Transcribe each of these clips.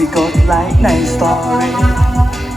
ไปกดไลค์ในสตอรี่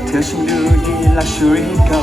เธอช่างดูดีลักชัวรี่เกิ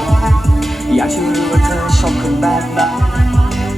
อยากจะรู้ว่าเธอชอบคนแบบไหน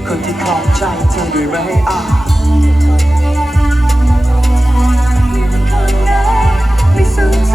คนที่ครองใจเธอด้วยไหมอะไไม่สนใจ